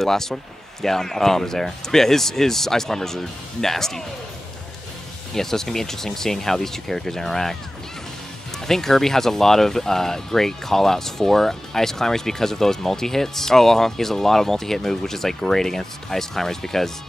the last one. Yeah, I think Um, it was there. But yeah, his his ice climbers are nasty. Yeah, so it's to be interesting seeing how these two characters interact. I think Kirby has a lot of uh, great callouts for Ice Climbers because of those multi-hits. Oh, uh huh. He has a lot of multi-hit moves, which is like great against Ice Climbers because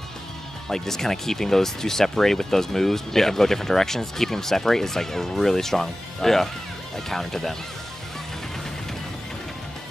like just kind of keeping those two separated with those moves, making Yeah. them go different directions, keeping them separate is like a really strong uh, Yeah. like, counter to them.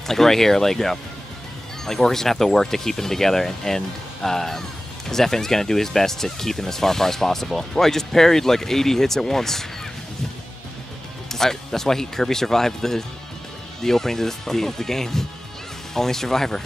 Like right here, like Yeah. Like Orca's gonna have to work to keep them together, and, and Zephan's gonna do his best to keep them as far apart as possible. Well, he just parried like 80 hits at once. I- That's why he, Kirby survived the the opening to this, the, the game. Only survivor.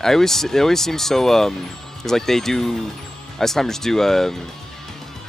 I always it always seems so um because like they do ice climbers do um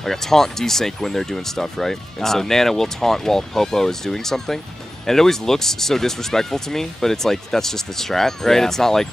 like a taunt desync when they're doing stuff right and so Uh-huh. Nana will taunt while Popo is doing something and it always looks so disrespectful to me but it's like that's just the strat right Yeah. it's not like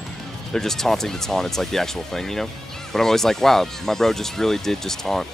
they're just taunting the taunt it's like the actual thing you know but I'm always like wow my bro just really did just taunt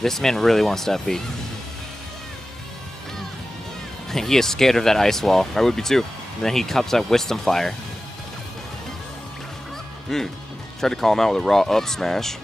This man really wants to beat. he is scared of that ice wall. I would be too And then he cups up Wisdom Fire. mm. tried to call him out with a raw up smash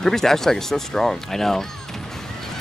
Kirby's dash attack is so strong I know.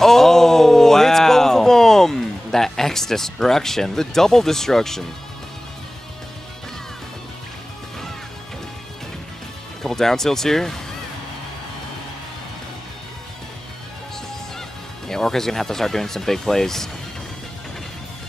Oh, Oh, hits both of them That X destruction. The double destruction. A couple down tilts here. Yeah, Orca's gonna have to start doing some big plays.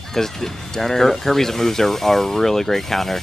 Because. Kirby's moves are, are a really great counter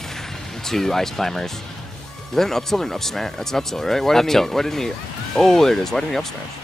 to Ice Climbers. Is that an up tilt or an up smash? That's an up tilt, right? Why Up didn't tilt. he? Why didn't he? Oh, there it is. Why didn't he up smash?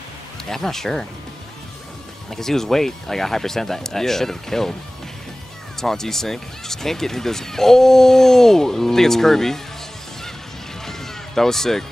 Yeah, I'm not sure. Because he was weight, like a high percent that, that Yeah. should have killed. Taunt desync. Just can't get any of those. Oh, I think it's Kirby. That was sick.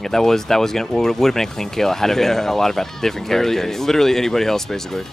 Yeah, that was that was gonna would have been a clean kill. Had it been a lot of different Literally, characters. literally anybody else, basically.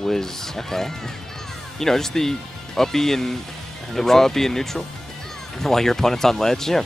was okay. You know, just the uppy and the raw uppy and neutral. While your opponent's on ledge. Yeah.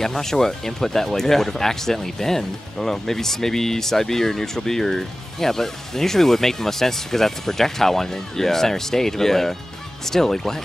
Yeah, I'm not sure what input that like Yeah. would have accidentally been. I don't know. Maybe maybe side B or neutral B or Yeah, but the B would make the most sense because that's the projectile one in in Yeah. center stage. But Yeah. like, still, like what?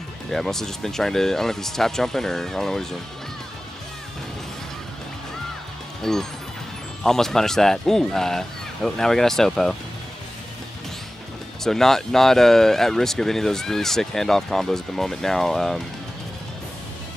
yeah. Must have just been trying to. I don't know if he's tap jumping or I don't know what he's doing. Ooh, almost punished that. Ooh. Uh, oh, now we got a Sopo. So not not uh, at risk of any of those really sick handoff combos at the moment. Now, um,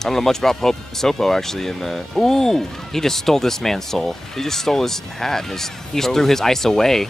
I don't know much about Pope, Sopo actually. In the ooh, He just stole this man's soul. he just stole his hat and his. He just threw his ice away.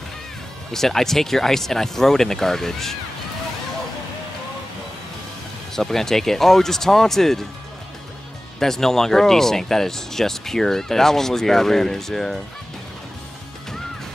He said, "I take your ice and I throw it in the garbage." So we're gonna take it. Oh, he just taunted. That's no longer Bro. a desync. That is just pure. That, is one was bad rude. manners. Yeah.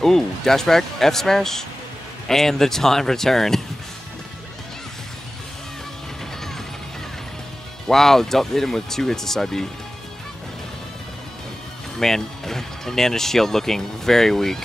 Ooh, dash back, F smash. And the taunt return. Wow, du- hit him with two hits of side B. Man, Nana's shield looking very weak.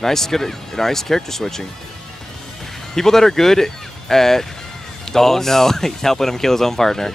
Nice, good, nice character switching. People that are good at doubles, Oh no, he's helping him kill his own partner.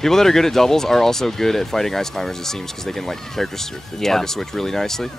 People that are good at doubles are also good at fighting ice climbers. It seems because they can like character Yeah. target switch really nicely,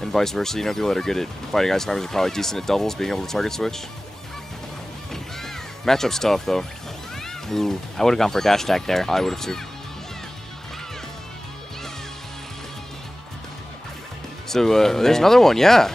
and vice versa. You know, people that are good at fighting ice climbers are probably decent at doubles, being able to target switch. Matchup's tough though. Ooh, I would have gone for a dash attack there. I would have too. So uh, there's another one, yeah.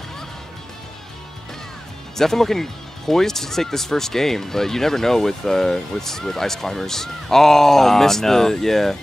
Zephyr looking poised to take this first game, but you never know with uh, with with ice climbers. Oh, Oh, missed no. the yeah.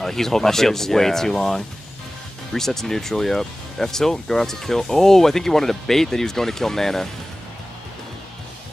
Oh, he's holding that Oh, shield there's- way yeah. too long. Reset to neutral, yep. F tilt, go out to kill. Oh, I think he wanted to bait that he was going to kill Nana.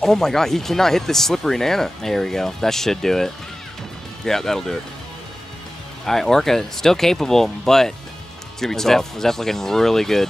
Oh my god, he cannot hit this slippery Nana. There we go. That should do it. Yeah, that'll do it. All right, Orca still capable, but It's gonna be Zeph, tough. Zeph looking really good.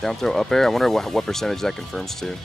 Down throw up air. I wonder what, what percentage that confirms to.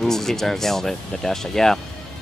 Ooh, getting nailed it. The dash attack. Yeah,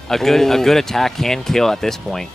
a good a good attack can kill at this point,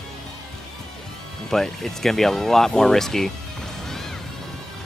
but it's gonna be a lot more Ooh. risky.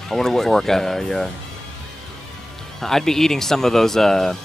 I wonder what. Orca. Yeah, yeah. I'd be eating some of those uh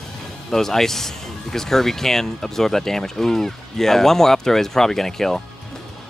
those ice because Kirby can absorb that damage. Ooh. Yeah. Uh, one more up throw is probably going to kill.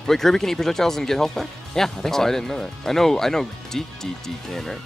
Wait, Kirby can eat projectiles and get health back? Yeah, I think oh, so. I didn't know that. I know, I know. D D D can right?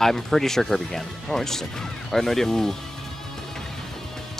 I'm pretty sure Kirby can. Oh, interesting. I had no idea. Ooh.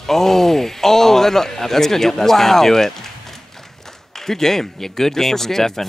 Oh, oh, that, that's that's gonna Yep, do. that's wow, gonna do it. Good game. Yeah, good, Good game from. Zephyr.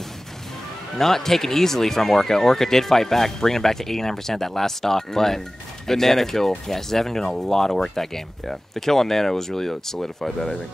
Not taken easily from Orca. Orca did fight back, bringing him back to 89% that last stock, but Mm. The Nana kill. Yeah, Zephan doing a lot of work that game. Yeah, the kill on Nana was really what solidified that. I think.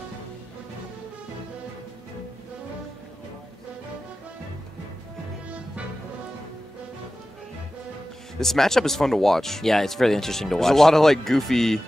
This matchup is fun to watch. Yeah, it's really interesting to watch. There's a lot of like goofy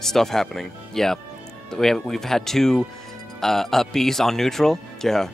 stuff happening. yeah, we have, we've had two uh, up Bs on neutral, Yeah.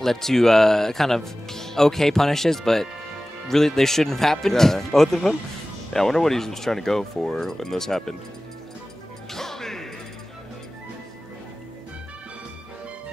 led to uh, kind of okay punishes, but really they shouldn't have happened. Yeah. both of them. Yeah, I wonder what he was trying to go for when those happened.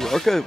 Okay.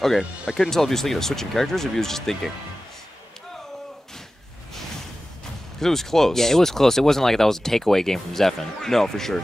Okay, I couldn't tell if he was thinking of switching characters or if he was just thinking. Because it was close. Yeah, it was close. It wasn't like that was a takeaway game from Zephyr. No, for sure.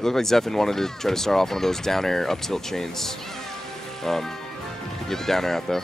It looked like Zephyr wanted to try to start off one of those down air up tilt chains. Um, get the down air out though.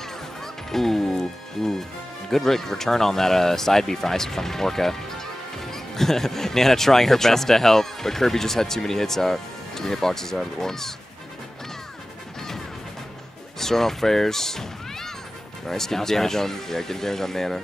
Ooh, Ooh, good re- return on that uh, side B from Ice from Orca. Nana trying her best to help. but Kirby just had too many hits out, too many hitboxes out at once. Throwing out fairs. Nice, getting damage smash. on yeah, getting damage on Nana.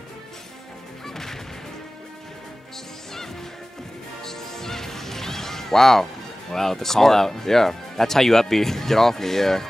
Wow, Wow, the call out. Yeah, That's how you up B. get off me, yeah.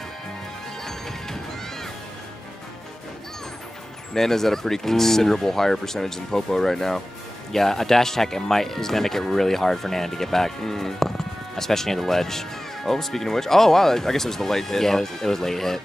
Nana's at a pretty considerable higher percentage than Popo right now. Yeah, a dash attack it might is going to make it really hard for Nana to get back, Mm. especially near the ledge. Oh, speaking of which, oh wow, I guess it was the late hit. Yeah, huh? it was, it was late hit.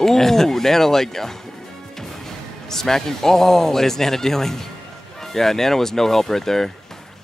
Ooh, Nana like uh, smacking. Oh, What is Nana doing? Yeah, Nana was no help right there.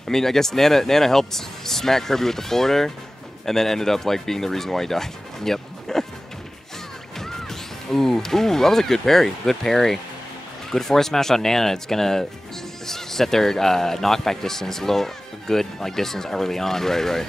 I mean, I guess Nana Nana helped smack Kirby with the forward air, and then ended up like being the reason why he died. Yep. Ooh, Ooh, that was a good parry. good parry. Good forward smash on Nana. It's going to set their uh, knockback distance a little good like distance early on. Right, right.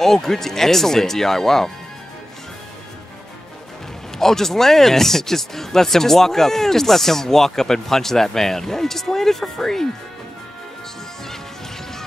Oh, good, excellent it. DI. Wow. Oh, just lands. just lets him Just walk up. Just lets him walk up and punch that man. yeah, he just landed for free.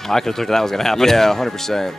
I could have told you that was going to happen. Yeah, hundred percent.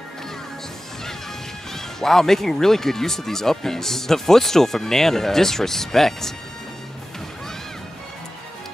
Wow, making really good use of these uppies. The footstool from Nana. Yeah. Disrespect.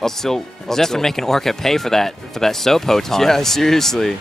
Up tilt. Up Zephyr making Orca pay for that for that Sopo. Yeah, seriously.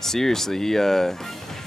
Seriously, he uh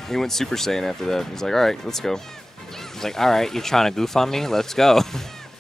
he went Super Saiyan after that. He's like, all right, let's go. He's like, all right, you're trying to goof on me? Let's go.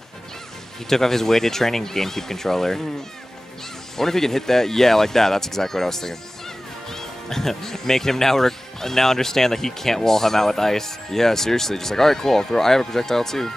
he took off his weighted training GameCube controller. Mm. I wonder if he can hit that. Yeah, like that. That's exactly what I was thinking. making him now now understand that he can't wall him out with ice. Yeah, seriously. Just like, all right, cool. I'll throw. I have a projectile too.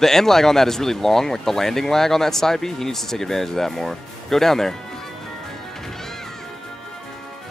The end lag on that is really long, like the landing lag on that side B. He needs to take advantage of that more. Go down there,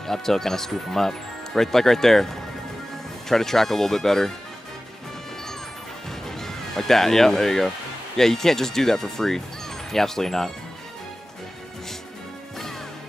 Up tilt kind of scoop him up. right, like right there. Try to track a little bit better, like that. Yeah, there you go. Yeah, you can't just do that for free. Yeah, absolutely not.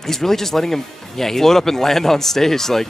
He's really just letting him Yeah, he's, float up and land on stage. Like,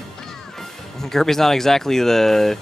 Kirby's not exactly the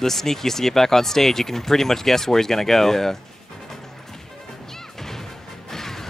the sneakiest to get back on stage. You can pretty much guess where he's gonna go. yeah.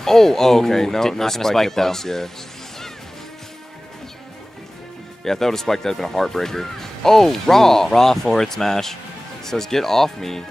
Oh, oh, okay. No, did- no not gonna spike, spike, though. Yeah. Yeah, if that would have spiked, that'd have been a heartbreaker. Oh, raw. Ooh, raw forward smash. Says get off me.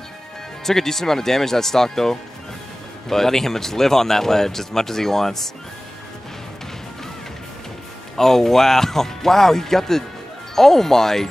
Took a decent amount of damage that stock though. But letting him just live on that oh. ledge as much as he wants. Oh wow! wow, he got the. Oh my.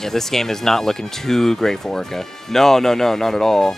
Yeah, this game is not looking too great for Orca. No, no, no, not at all.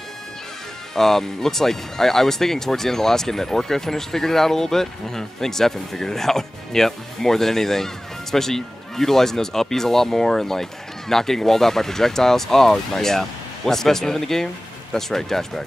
Um, looks like I, I was thinking towards the end of the last game that Orca finished figured it out a little bit. Mhm. I think Zephyr figured it out Yep. more than anything, especially utilizing those uppies a lot more and like not getting walled out by projectiles. Oh, nice. Yeah. What's the best move in the game? That's right, dash back.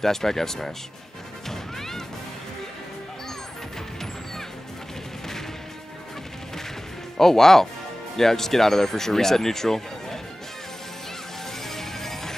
dash back F smash. Oh wow. Yeah, just get out of there for sure. Yeah. Reset neutral.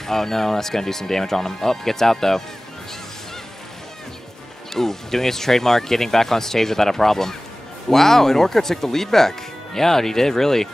Oh no, that's gonna do some damage on him. Oh, gets out though. Ooh. Doing his trademark, getting back on stage without a problem. Wow, and Orca took the lead back. Yeah, he did really.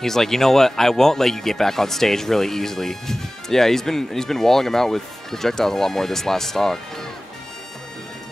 He's like, you know what? I won't let you get back on stage really easily. Yeah, he's been he's been walling him out with projectiles a lot more this last stock.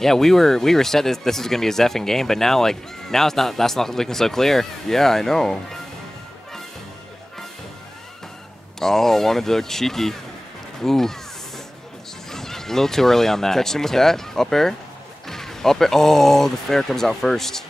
yeah, we were we were set this this was gonna be a Zephyr game, but now like now it's not that's not looking so clear. Yeah, I know. Oh, wanted to look cheeky. Ooh. A little too early on that. Catch him with Tip- that. Up air. Up air. Oh, the fair comes out first.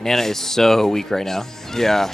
Nana is so weak right now. Yeah.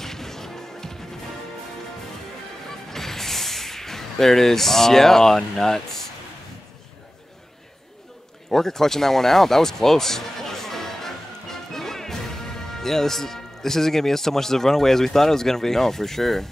There it is. yeah. Oh, nuts. Orca clutching that one out. That was close. Yeah, this is this isn't gonna be as so much of a runaway as we thought it was gonna be. No, for sure.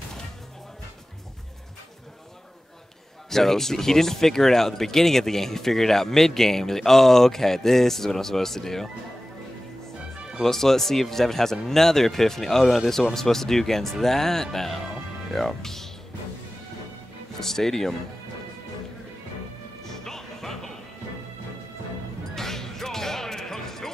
So he, he didn't figure it out at the beginning of the game. He figured it out mid game. Like, oh, okay, this is what I'm supposed to do. So let's see if Zephan has another epiphany. Oh, no, this is what I'm supposed to do against that now. Yeah. The stadium.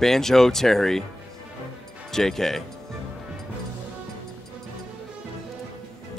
Banjo Terry, JK.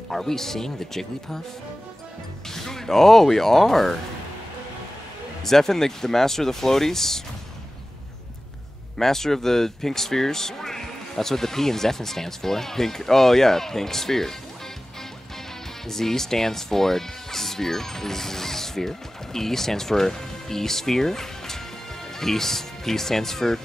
Are we seeing the Jigglypuff? Oh, we are. Zephan, the, the master of the floaties. Master of the pink spheres. That's what the P in Zephyr stands for. Pink. Oh, yeah, pink sphere. Z stands for Sphere. sphere. E stands for E sphere. P, P stands for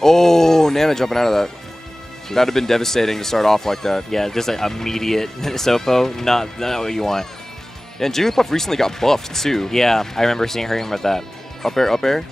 Oh, Nana jumping out of that. That'd have been devastating to start off like that. yeah, just like immediate Sopo. Not not what you want. And Jigglypuff recently got buffed too. Yeah, I remember seeing hearing about that. Up air, up air.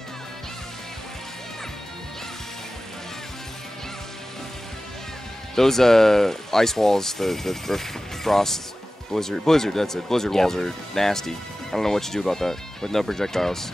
Those uh, ice walls, the, the frost, blizzard, blizzard. That's it. Blizzard Yeah. walls are nasty. I don't know what you do about that with no projectiles.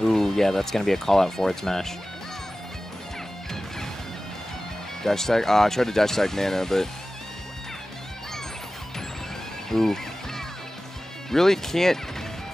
Ooh, yeah, that's gonna be a call out forward smash. Dash tag. Ah, I tried to dash tag Nana, but Ooh, really can't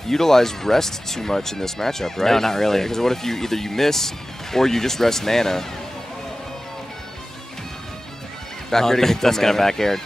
utilize rest too much in this matchup, right? No, not really. Because what if you either you miss or you just rest Nana? Back Oh, get that's gonna Nana. back air.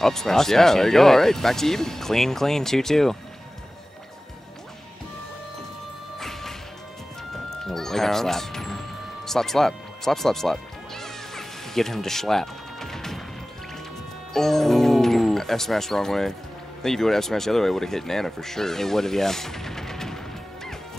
Up smash. Up yeah, smash, there you go. it. All right, back to even. Clean, clean, two two. Oh, I got Pounds. slap. Slap, slap, slap, slap, slap. Get him to slap. Oh, F smash wrong way. I think if you would have F smash the other way, it would have hit Nana for sure. It would have, yeah.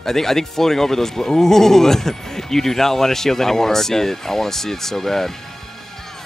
I think I think floating over those. Ooh, you do not want to shield anymore. I want to see it. I want to see it so bad.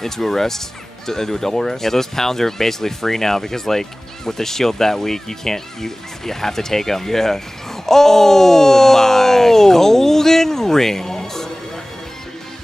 Into a rest, into a double rest. Yeah, those pounds are basically free now because, like, with the shield that weak, you can't. You you have to take them. yeah. Oh my oh! golden rings!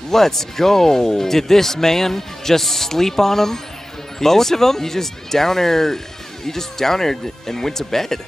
Let's go. Did this man just sleep on them? He Both just- of them? He just down air. He just down aired and went to bed.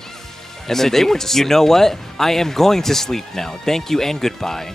And then they "You- went to sleep. You know what? I am going to sleep now. Thank you and goodbye.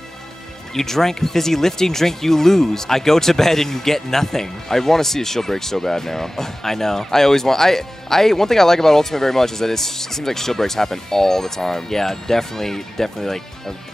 You drank fizzy lifting drink, you lose. I go to bed and you get nothing. I want to see a shield break so bad now. I know. I always want. I. I. One thing I like about Ultimate very much is that it seems like shield breaks happen all the time. Yeah, definitely, definitely like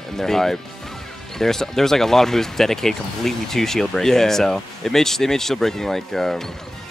And they're big- hype. There's there's like a lot of moves dedicated completely to shield breaking. Yeah. So it made they made shield breaking like. Um,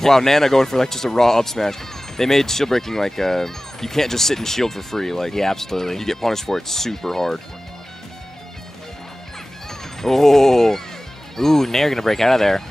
wow, Nana going for like just a raw up smash. They made shield breaking like uh, you can't just sit and shield for free. Like yeah, absolutely. you get punished for it super hard. Oh, Ooh, Nair gonna break out of there.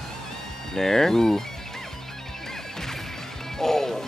Nair. Ooh. Oh.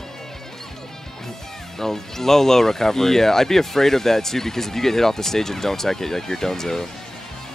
A low, low recovery. Yeah, I'd be afraid of that too because if you get hit off the stage and don't tech it, like you're Donzo.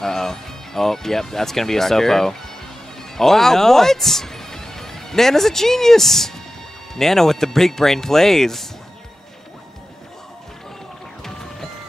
Uh oh. Oh, yep. That's gonna be a Back Sopo. air. Oh wow, no! what? Nana's a genius. Nana with the big brain plays.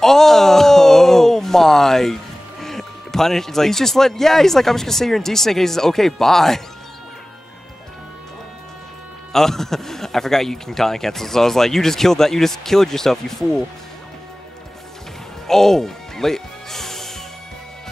Oh, oh. my! Punish. It's like he's just letting. Yeah, he's like, I'm just gonna say you're in desync, and he says, okay, bye. Oh, I forgot you can time cancel. So I was like, you just killed that. You just killed yourself, you fool. Oh, late.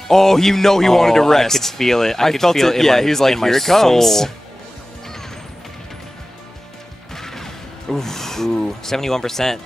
Oh, you know he oh, wanted to Oh, rest. I could feel it. I, I could felt feel it, in yeah, my- he was like, "Here it comes." soul. Ooh, 71%.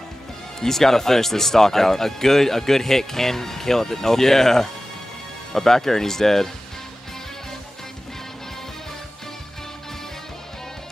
He's got to finish a- this stock a, out. A good a good hit can kill it. Okay. Yeah. A back air and he's dead.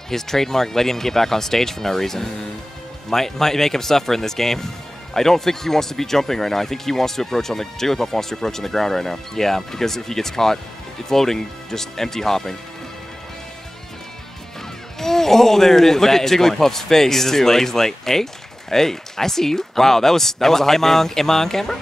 His trademark letting him get back on stage for no reason. Mm-hmm. Might might make him suffer in this game. I don't think he wants to be jumping right now. I think he wants to approach on the Jigglypuff wants to approach on the ground right now Yeah. because if he gets caught floating, just empty hopping. Oh, there it is. Look that at is going- Jigglypuff's face He's too. like, he's like, hey, hey, I see you. wow, that was that am was a hype am I on, game. am I on camera?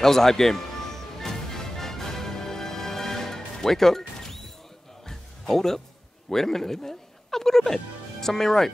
That was a hype game. Wake up. Hold up. Wait a minute. Wait a minute. I'm going to bed. Something ain't right.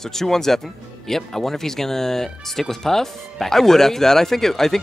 So two one Zephan. Yep. I wonder if he's gonna stick with Puff. Back. I would Curry? after that. I think it. I think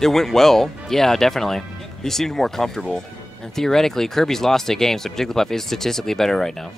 it went well. Yeah, definitely. He seemed more comfortable. And theoretically, Kirby's lost a game, so Jigglypuff is statistically better right now.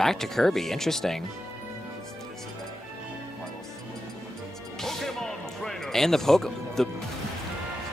Back to Kirby. Interesting. And the poke the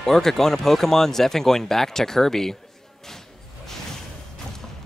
Orca going to Pokemon, Zephyr going back to Kirby.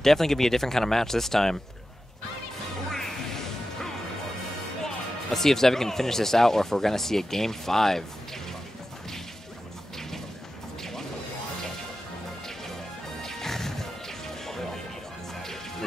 Definitely gonna be a different kind of match this time. Let's see if Zephyr can finish this out or if we're gonna see a game five.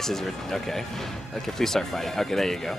This is okay. Okay, please start fighting. Okay, there you go.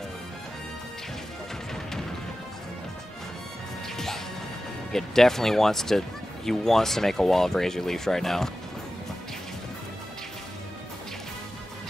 It definitely wants to. He wants to make a wall of Razor Leafs right now.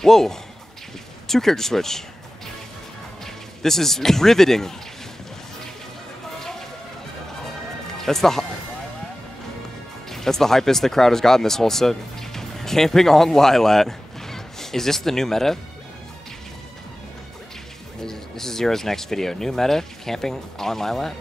Whoa! Two character switch. This is riveting. That's the that's the hypest the crowd has gotten this whole set. Camping on Lylat. Is this the new meta? This is, this is Zero's next video. New meta, camping on Lylat.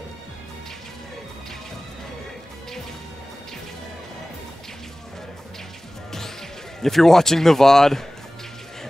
If you're watching the VOD,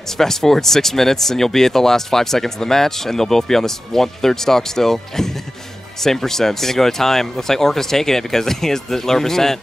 it's fast forward six minutes and you'll be at the last five seconds of the match and they'll both be on this one third stock still. Same percent. It's gonna go to time. Looks like Orca's taking it because he is the lower Mhm. percent.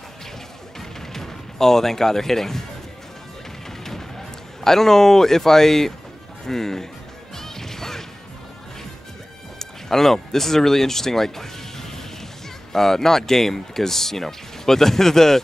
Oh, thank God they're hitting. I don't know if I. Hmm. I don't know. This is a really interesting, like, uh, not game because you know, but the the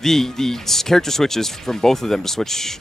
the the character switches from both of them to switch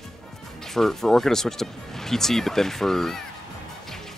for for Orca to switch to PT, but then for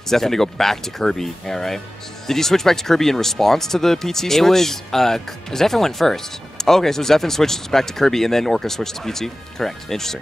Zephyr to go back to Kirby. Yeah, right. Did he switch back to Kirby in response to the PT switch? It was uh, Zephyr went first. Oh, okay, so Zephyr switched back to Kirby and then Orca switched to PT. Correct. Interesting.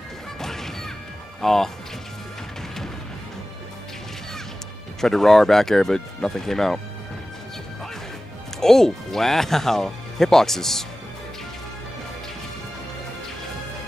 Oh, Tried to raw our back air, but nothing came out. Oh, wow. hitboxes.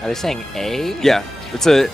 Are they saying A? Yeah, it's a.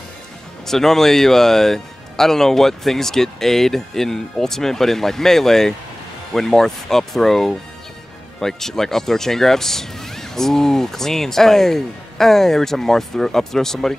So normally, you, uh, I don't know what things get aid in Ultimate, but in like Melee, when Marth up throw, like ch- like up throw chain grabs. Ooh, clean spike. Hey, hey! Every time Marth throw, up throw somebody,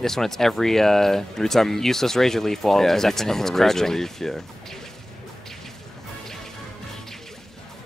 This one, it's every uh, every time useless Razor Leaf while yeah, time is Razor crouching. Leaf, yeah.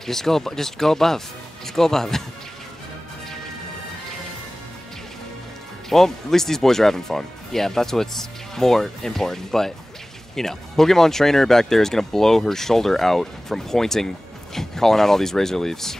Just go, just go above. Just go above. Well, at least these boys are having fun. yeah, that's what's more important. But you know, Pokemon trainer back there is going to blow her shoulder out from pointing, calling out all these Razor Leaves.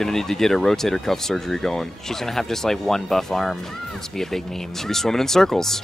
Going to need to get a rotator cuff surgery going. she's gonna have just like one buff arm. It's gonna be a big meme. She'll be swimming in circles.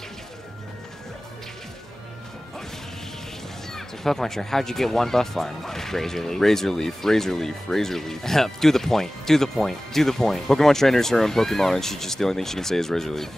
So Pokemon Trainer, how'd you get one buff arm? Razor Leaf. Razor Leaf, Razor Leaf, Razor Leaf. do the point. Do the point. Do the point. Pokemon trainer is her own Pokemon, and she just the only thing she can say is Razor Leaf.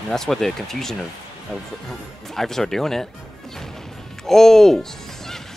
And that's what the confusion of, of Ivysaur doing it. Oh,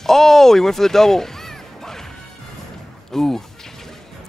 oh, he went for the double. Ooh.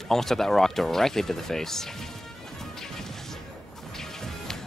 Almost took that rock directly to the face.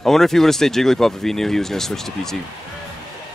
I wonder if he would have stayed Jigglypuff if he knew he was going to switch to PT.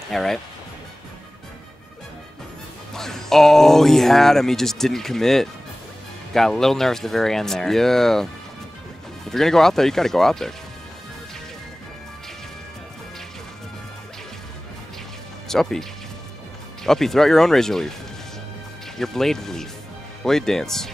Yeah, right? Oh, he had him. He just didn't commit. Got a little nervous at the very end there. Yeah. If you're going to go out there, you got to go out there. It's Uppy. Uppy, throw out your own Razor Leaf. Your blade leaf. Blade Dance.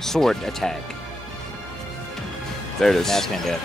Sword attack. There it is. That's gonna do it.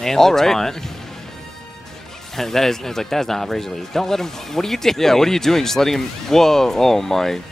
And All right. that is it's like that's not Razor Don't let him what are you doing? Yeah, what are you doing? Just letting him. Whoa! Oh my!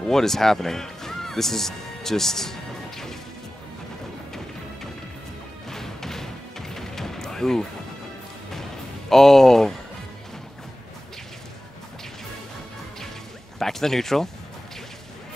What is happening? This is just. Ooh. Oh. To the neutral.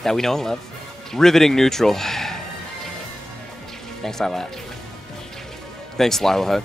That we know and love. Riveting neutral. Thanks, Lylat. Thanks, Lila Lylat.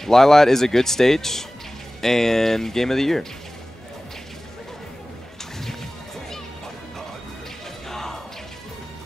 Lylat is a good stage and game of the year.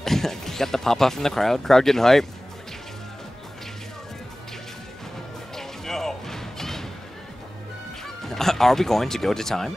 Got the pop off from the crowd. Crowd getting hype. Are we going to go to time?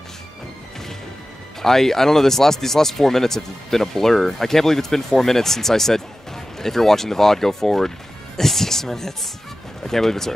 I, I don't know. This last these last four minutes have been a blur. I can't believe it's been four minutes since I said, if you're watching the VOD, go forward. Six minutes. I can't believe it's.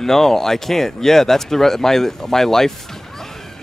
No, I can't. Yeah, that's the re- my my life.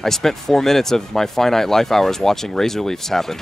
I spent four minutes of my finite life hours watching Razor Leafs happen.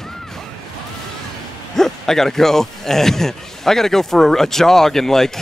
I gotta go. I gotta go for a, a jog and like.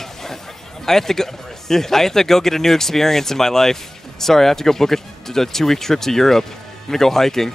I have to go. I have to go get a new experience in my life. Sorry, I have to go book a, a two week trip to Europe. I'm gonna go hiking.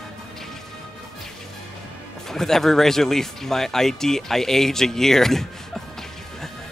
With every razor leaf, my ID, I age a year.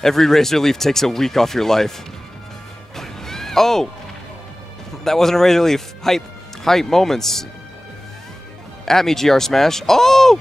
Every Razor Leaf takes a week off your life. Oh, that wasn't a razor leaf. Hype. hype moments. At me, GR Smash. Oh!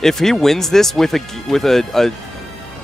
If he wins this with a with a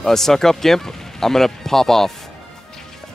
a, a suck up gimp, I'm gonna pop off.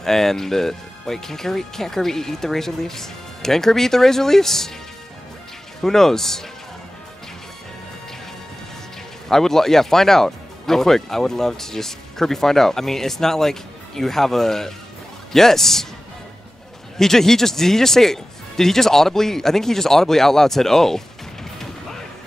And uh, Wait, can Kirby? Can't Kirby eat, the razor leaves? can Kirby eat the Razor leaves? Who knows? I would, lo- yeah, find out I real would- quick. I would love to just. Kirby, find out. I mean, it's not like you have a. Yes. He just he just did he just say did he just audibly I think he just audibly out loud said oh.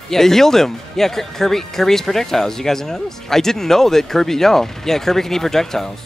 Yeah, it Kir- healed him. Yeah, Kir- Kirby. Kirby's projectiles. You guys know this? I didn't know that Kirby no. Yeah, Kirby can eat projectiles,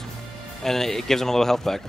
and it gives him a little health back.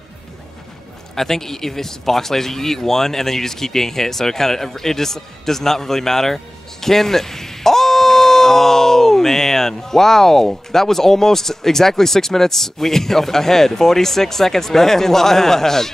I think if it's Fox Laser, you eat one and then you just keep getting hit, so it kind of it just does not really matter. Can Oh, Oh man, Wow. That was almost exactly six minutes we ahead. 46 seconds left Man, in the Lylat. match.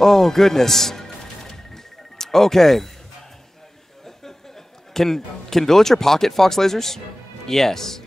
Oh goodness. Okay. Can can Villager pocket Fox lasers? Yes.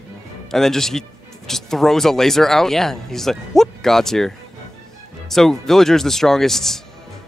And then just he just throws a laser out? Yeah. He's like, Whoop! God's here. So Villager's the strongest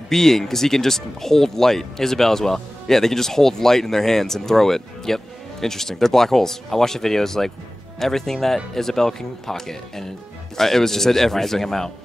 being because he can just hold light. Isabelle as well. Yeah, they can just hold light in their hands and throw it. Yep. Interesting. They're black holes. I watched the videos like everything that Isabelle can pocket, and Uh, it was just said everything. amount.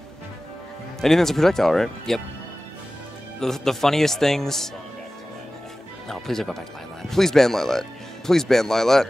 Anything that's a projectile, right? Yep. The, the funniest things. No, please don't go back to Lylat. Please ban Lylat. Please ban Lylat.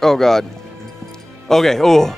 Oh God. Okay. Oh.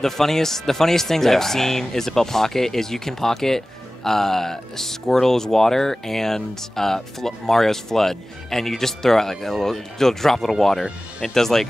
The funniest, the funniest things Yeah. I've seen Isabelle pocket is you can pocket uh, Squirtle's water and uh, Mario's flood, and you just throw out like a little, little droplet of water, and it does like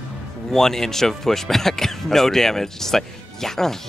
one inch of pushback, no damage. Just like yeah, Ah.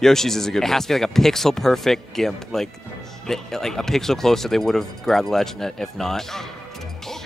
Yoshi's is a good it one. has to be like a pixel perfect gimp, like the, like a pixel closer. They would have grabbed the legend if not.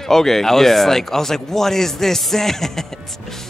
Okay. I was yeah. like, I was like, what is this set?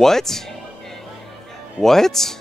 what? What?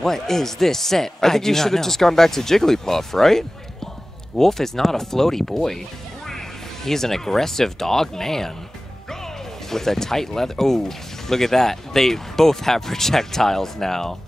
what is this set? I think do you should have just gone back to Jigglypuff, right? Wolf is not a floaty boy. He's an aggressive dog man with a tight leather. Oh, look at that! They both have projectiles now.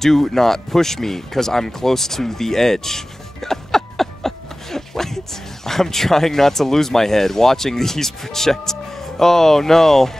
Do not push me because I'm close to the edge. I'm trying not to lose my head watching these project. Oh no.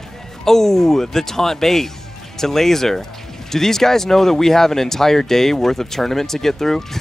Oh, the taunt bait to laser. Do these guys know that we have an entire day worth of tournament to get through?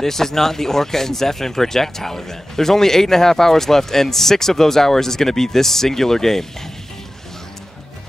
This is not the Orca and Zeppelin projectile event. There's only eight and a half hours left, and six of those hours is going to be this singular game.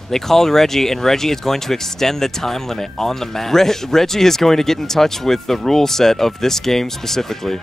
They called Reggie, and Reggie is going to extend the time limit on the match. Re- Reggie is going to get in touch with the rule set of this game specifically.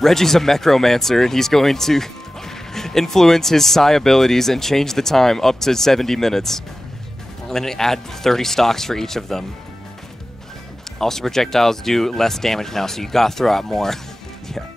Reggie's a necromancer, and he's going to influence his psi abilities and change the time up to 70 minutes. and then add 30 stocks for each of them. Also, projectiles do less damage now, so you gotta throw out more. Yeah.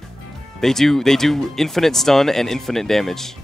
They do they do infinite stun and infinite damage.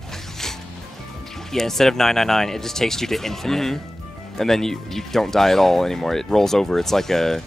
yeah, instead of 999, it just takes you to infinite. Mm-hmm. And then you, you don't die at all anymore. It rolls over. It's like a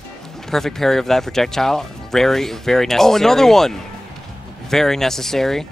Perfect parry of that projectile. Very, very necessary. Oh, another one. Very necessary.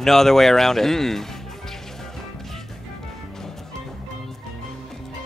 No other way around it. Mm.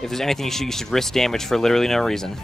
If there's anything you should, you should risk damage for literally no reason.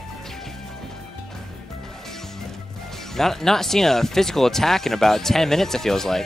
Not, not seeing a physical attack in about 10 minutes, it feels like.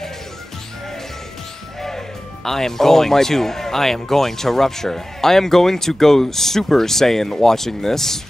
I am Oh going my- to, I am going to rupture. I am going to go Super Saiyan watching this.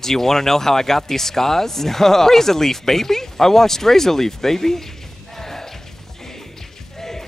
Do you want to know how I got these scars? Razor leaf, baby. I watched Razor Leaf, baby.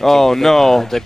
Oh no. The,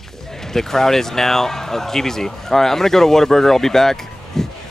the crowd is now oh, GBZ. All right, I'm gonna go to Whataburger. I'll be back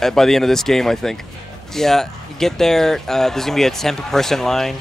at, by the end of this game, I think. Yeah, you get there. Uh, there's gonna be a 10 person line.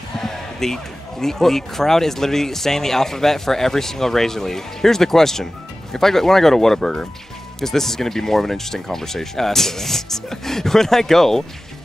The, the the crowd is literally saying the alphabet for every single Razor leaf. Here's the question: If I go, when I go to Whataburger, because this is gonna be more of an interesting conversation. Oh, absolutely. when I go,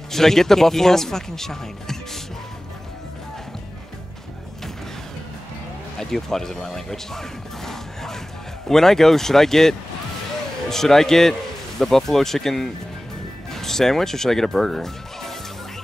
should I get the he, buffalo? He has fucking shine. I do apologize in my language. When I go, should I get should I get the buffalo chicken sandwich or should I get a burger?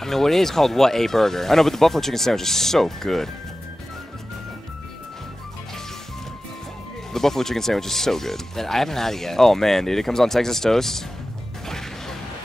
I mean, what it is called what a burger. I know, but the buffalo chicken sandwich is so good. The buffalo chicken sandwich is so good. That I haven't had it yet. Oh man, dude, it comes on Texas toast,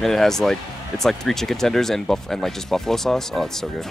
and it has like it's like three chicken tenders and buff and like just buffalo sauce. Oh, it's so good.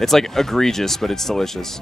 It's like egregious, but it's delicious.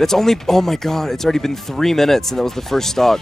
That's only oh my god, it's already been three minutes and that was the first stock.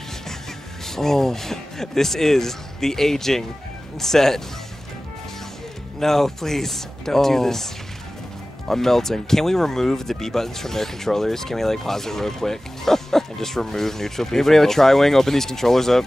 Oh, This is the aging set. No, please don't Oh. do this. I'm melting. Can we remove the B buttons from their controllers? Can we like pause it real quick and just remove neutral B? Anybody have a tri wing? Open these controllers up.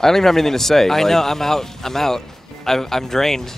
I don't even have anything to say. I Like, know. I'm out. I'm out. I'm, I'm drained.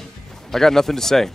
I got nothing to say.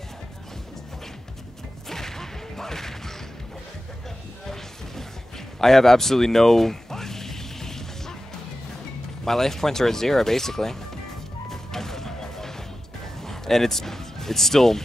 I have absolutely no. My life points are at zero, basically. and it's it's still.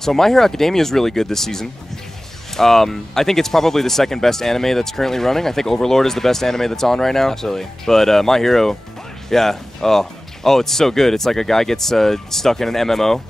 So My Hero Academia is really good this season. Um, I think it's probably the second best anime that's currently running. I think Overlord is the best anime that's on right now. Absolutely. But uh, My Hero, yeah, oh, oh, it's so good. It's like a guy gets uh, stuck in an MMO.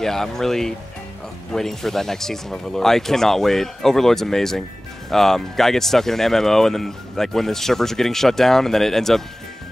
Yeah, I'm really uh, waiting for that next season of Overlord. I cannot wait. Overlord's amazing. Um, guy gets stuck in an MMO, and then like when the servers are getting shut down, and then it ends up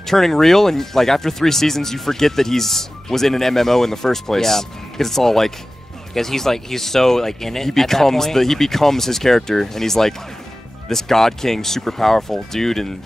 turning real, and like after three seasons, you forget that he's was in an MMO in the first place. Yeah. because it's all like because he's like he's so like in it. he becomes the he becomes his character, and he's like this god king, super powerful dude, and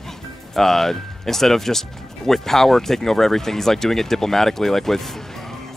uh, instead of just with power taking over everything, he's like doing it diplomatically, like with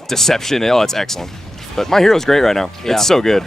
deception. Oh, it's excellent. But my hero's great right now. Yeah. It's so good.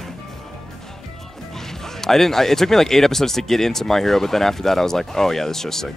I didn't. I, it took me like eight episodes to get into my hero, but then after that, I was like, oh yeah, this show's sick.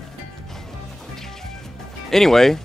Anyway,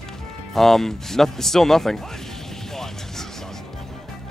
um, no, still nothing.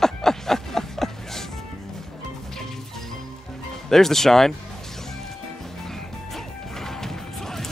There's the shine.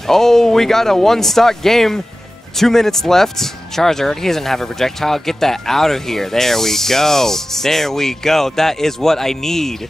Oh, we got a one stock game. Two minutes left. Charizard, he doesn't have a projectile. Get that out of here. There we go. There we go. That is what I need.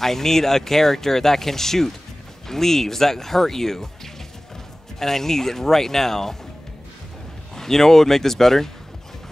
I need a character that can shoot leaves that hurt you. And I need it right now. You know what would make this better?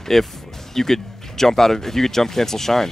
If you could jump out of if you could jump cancel shine.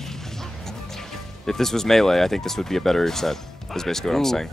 If this was melee, I think this would be a better set. Is basically what I'm saying.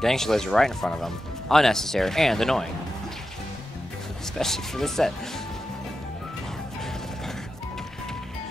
Dang, she lays right in front of him. Unnecessary and annoying. Especially for this set.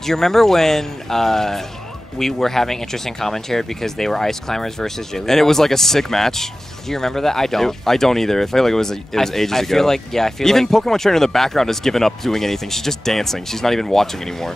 Do you remember when uh, we were having interesting commentary because they were ice climbers versus Jigglypuff? And it was like a sick match. Do you remember that? I don't. It- I don't either. I feel like it was it was I, ages I ago. I feel like yeah, I feel even like Pokemon Trainer in the background has given up doing anything. She's just dancing. She's not even watching anymore.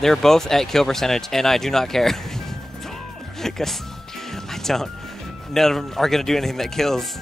they're both at kill percentage, and I do not care because I don't. None of them are going to do anything that kills.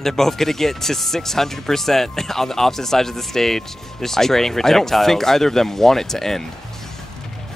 They're both going to get to 600% on the opposite sides of the stage, just I, trading projectiles. I don't think either of them want it to end.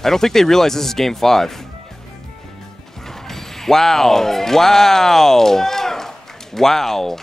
I don't think they realize this is game five. Wow. Oh. Wow. Wow.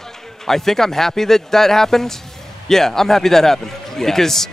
I think I'm happy that that happened. Yeah, I'm happy that happened. Yeah. Because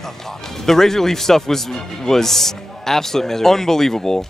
the Razor Leaf stuff was was Absolute misery. unbelievable.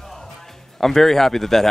I'm very happy that that happened.